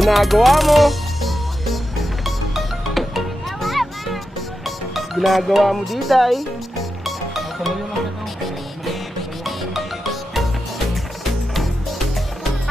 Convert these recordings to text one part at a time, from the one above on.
Ginagawa mo. Ginagawa mo dito ay.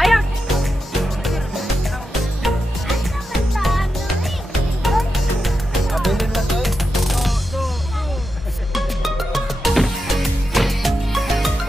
Ayan!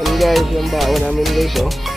Yan guys, yung bao namin guys oh.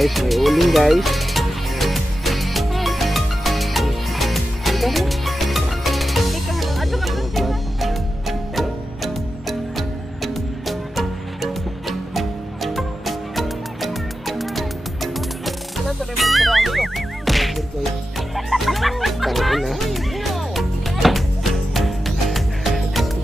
Guys, may uling guys.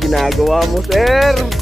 Ginagawa mo, sir.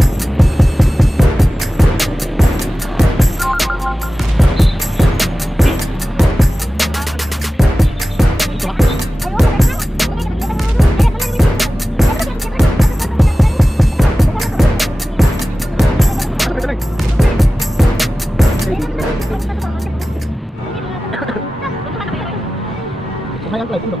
Sayang pala ito.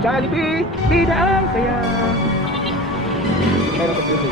Jollibee, bida ang saya. Meron sa puso.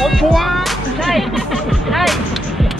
Oh, buwan! Day! Day!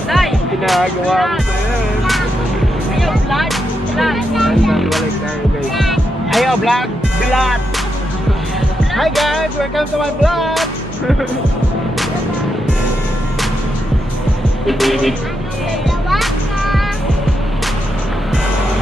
Day! Ginagawa mo sir. Ayaw, blood! Blood! Balik tayo guys. Ayo, vlog, vlog. Hi guys, welcome to my vlog.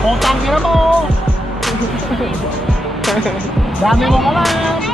Utang nila mo. Dami mong alam.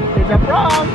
It's a prank.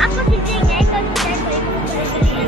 Ako si Jing, eh, ikaw si Jing, ikaw si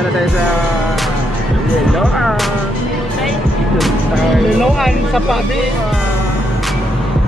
punta na tayo sa Liloan. Liloan sa Pabi.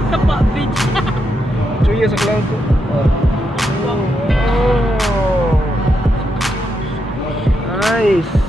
Tapa beach. Chuya sa cloud ko. Oh. Nice.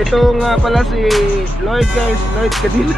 Ito nga pala si Lloyd guys, Lloyd Cadena.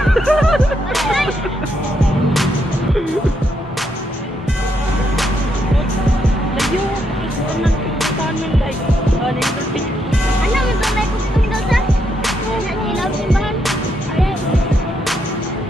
Tayo. Anong kanan tayo? Yung beach? May balay ko kung daw sa? Ilaw simbahan.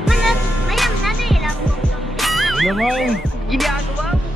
Manas, mayam na din ilaw mo. Naman. Ginagawa mo.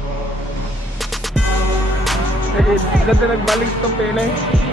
Ganda nagbalik na eh.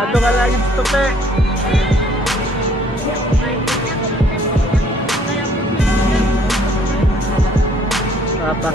Ato ka lagi sa tope. Apa?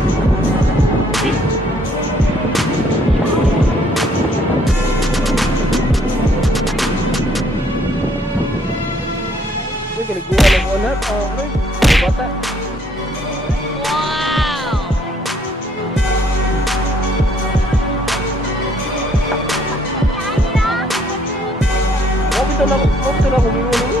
Ito wow, ito na, humingo na mo.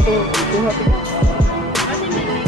Ito, ito hati ko. Kasi may may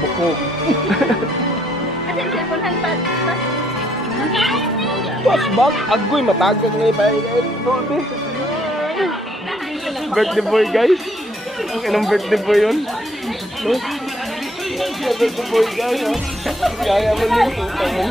Bukog. Kasi teleponan pa. Boss bag, agoy na iba. Dolbe. Birthday boy guys. Anong birthday boy yun? No? Birthday boy guys. Oh. Kaya mo din. Mo.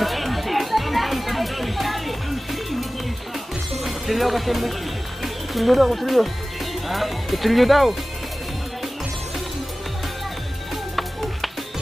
Kutsilyo kasi mo. Kutsilyo daw, kutsilyo. Kutsilyo daw.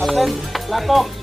Aten, latok.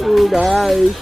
Oh guys.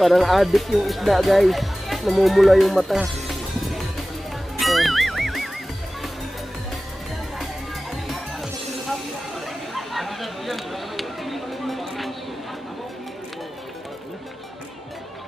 Parang addict yung isda guys. Namumula yung mata.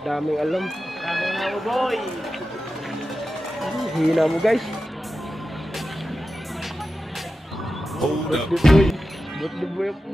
Daming alam. boy. Hina mo guys. Oh, birthday boy ako.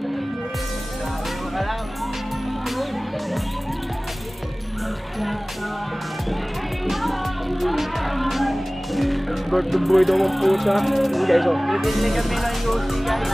Birthday boy daw ang pusa. Yun guys, oh. Bibili kami ng Yossi guys.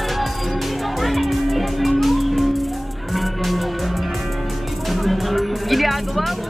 Ginagawa mo.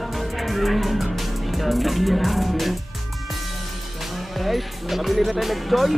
Guys, nakabili na tayo nag-join.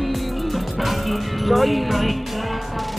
Join. Vlogger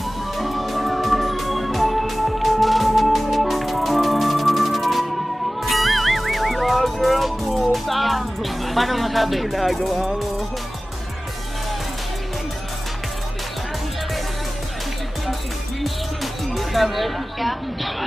Masabi? Ginagawa mo.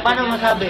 Paano masabi?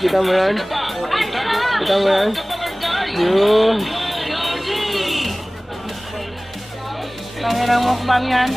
Kita mo yan? Kita mo yan? Yun. Pangarang mukbang yan.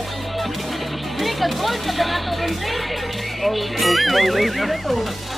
Dre, kag-gold, sa danato rin, Dre. Mukbang guys.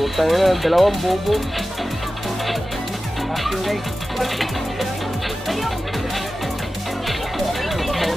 Putang na, dalawang bobo.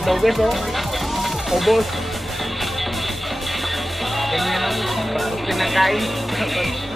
Daw guys oh. Oh boss. Pinakain.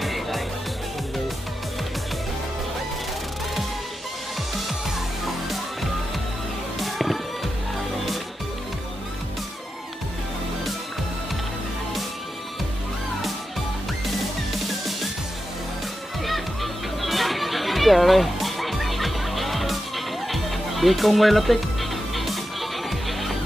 Ay. Bikong may latik.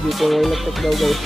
Dito may laptop daw guys.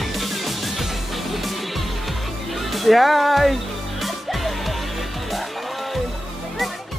Yay!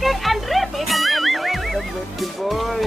Kay Andre? Kay Andre. Birthday boy.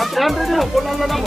At ano dito? Kulang na lang.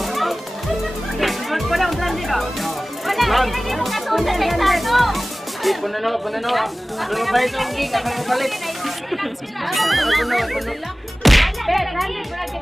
Wala, nilagay mo katulad sa isado. Punano, punano. Ano ba ito? Hindi ka kang palit. Bet, Andre, wala kay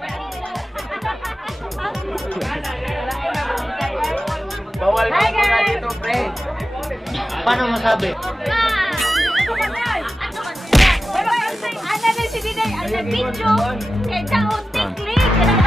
Bawal ka muna dito, pre. Paano masabi? Ano na si Dinay? Ang nag-video kay Taon Tiklik. Wala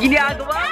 Ginagawa?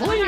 Hoy!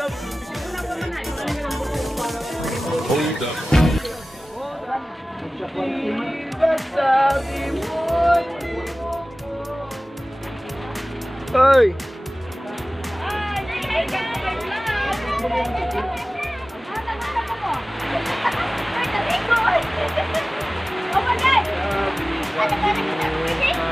Oh na sa sa?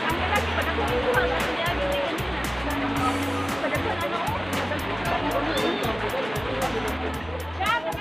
Ang lalaki pa na kumukuha ka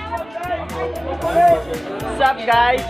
What's up guys?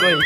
Boy.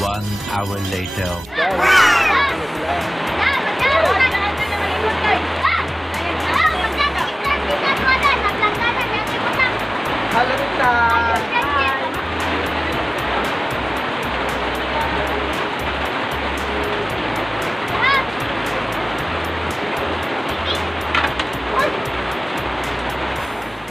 One hour later.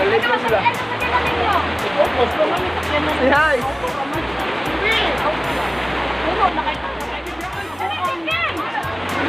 Nalit na sila. Say hi! Just do it! Mana ra ko higi outside. Bakit dili lang? Maulit na kay mari na mo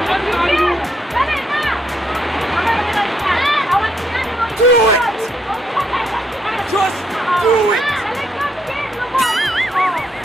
lang mo yung mga. Aray! Yawas niya! Here you go. Happy birthday to you.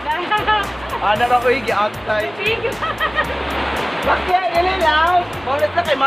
Happy birthday. Happy birthday. Happy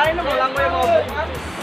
birthday, Andre! Hi, blow the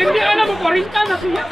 hindi alam mo, 40 na siya.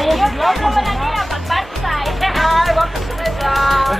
Ayun, ako wala niya, pagbansay. Hi, welcome to my vlog.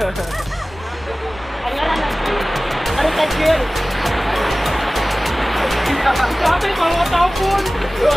Ano ka, Jill? Sabi, mga tapon!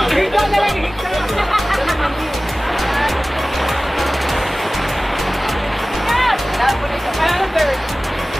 Hita na lang, hita!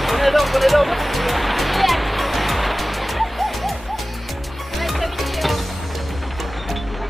Puna daw, puna daw. Nice to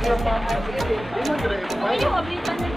Ay, yung ablitan niya.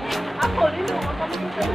Ako, rin yung kapamitan.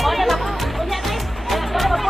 Wala na po. Wala na. Wala na po.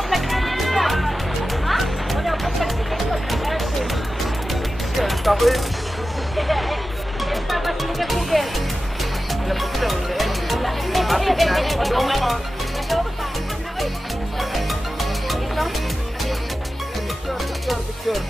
Ha? Wala po. Tako yun.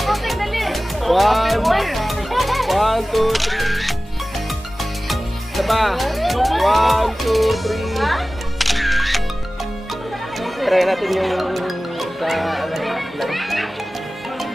Tapos mga Google. One, one, two, three. Saba. One, two, three. Try natin yung sa ano lang.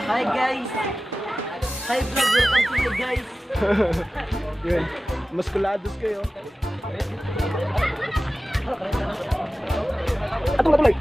Hi guys! Hi vlog, welcome to you guys! Yun. Maskulados kayo. Atong atong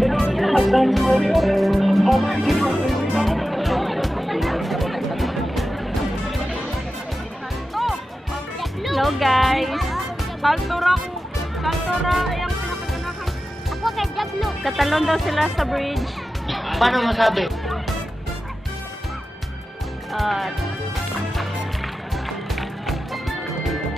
Hello guys! Saltura ko. Saltura, yung pinakaganahan. Ako kay Jablo. Katalon daw sila sa bridge. Paano masabi? At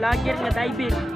vlogger nga diving.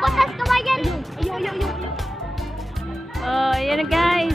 Puputas ka ba yan? Ayun, ayun, ayun. Oh, ayan na guys.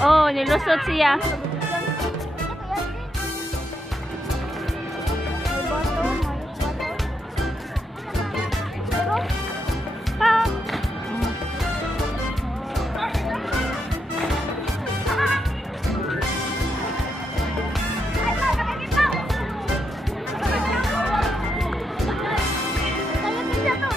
Oh, nilusot siya.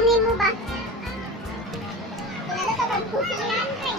Ni mo ba? Nindot tatag puso ni Andre.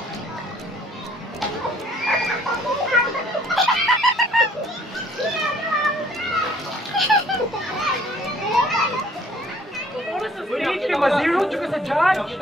Hindi ba zero juga sa judge?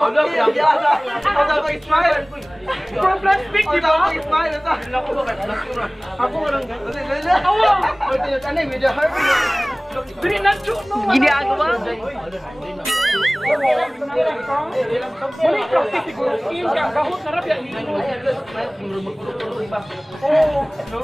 Ano ba? Ano ba smile? From plastic, di ba? Ano ba smile? Ako ba Ako lang ganun. Awa! Ano yung video harvey? Dili na no. Ginagawa. Mali kasi siguro skin ka gahot na rabya ni. Oh, no.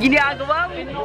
Ginagawa mo.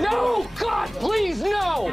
No! God, please, no!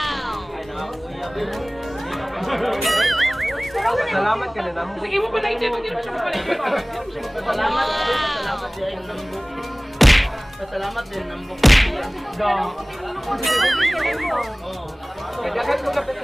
Salamat ka na naman. Sige mo pa na ito. Salamat, salamat din ng nambok. Salamat din ng nambok. Kagagat ko kapit.